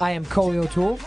I am Coley O'Toole.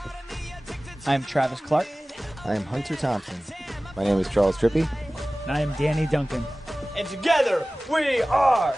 I'm Travis Clark. I am Hunter Thomas. My name is Charles Trippy. And I am Danny Duncan. And together we are.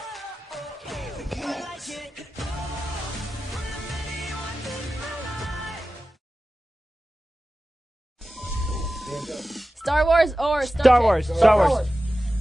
Star Wars or Star, Star Trek? Wars. Star Wars.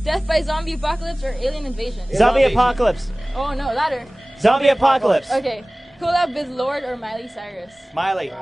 Death by zombie apocalypse or alien invasion? Zombie apocalypse. Oh no, ladder. Zombie apocalypse. Okay. Collab with Lorde or Miley Cyrus? Miley.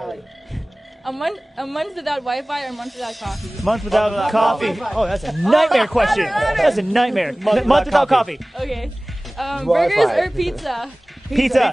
A month, a month without Wi-Fi or a month without coffee? Month without coffee. Oh, that's a nightmare question. That's a nightmare. Month without coffee. Okay. Um, burgers or pizza? Pizza.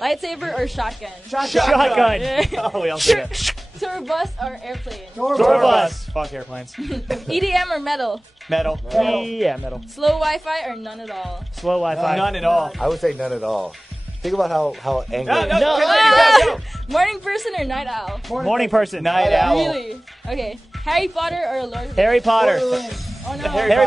Lightsaber or shotgun? Shotgun. Shotgun. Oh, we all say that. Tour bus or airplane? Tour bus. Fuck airplanes. EDM or metal? Metal. Yeah, metal. Slow Wi-Fi or none at all? Slow Wi-Fi. None at all. I would say none at all. Think about how how angry. No, no, No. continue, Morning person or night owl? Morning person. go. Night owl. Really? Okay. Harry Potter or Lord of the Harry Potter. Oh no. Harry, Harry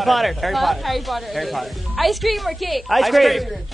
Potter. Potter. Harry Huh? Potter. Harry Potter. Harry okay. Potter. Ice cream or cake? Ice Ice cream. cream.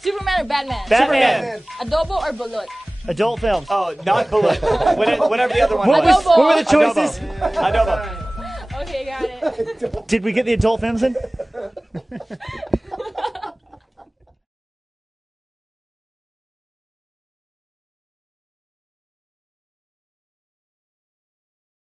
Superman or Batman? Batman. Adobo or balut? Adult films. Oh, not bullet. Whatever the other one What, was. was, what were the choices? Adobo. Okay, got it. Did we get the adult films in?